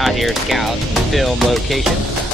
out here scout film locations.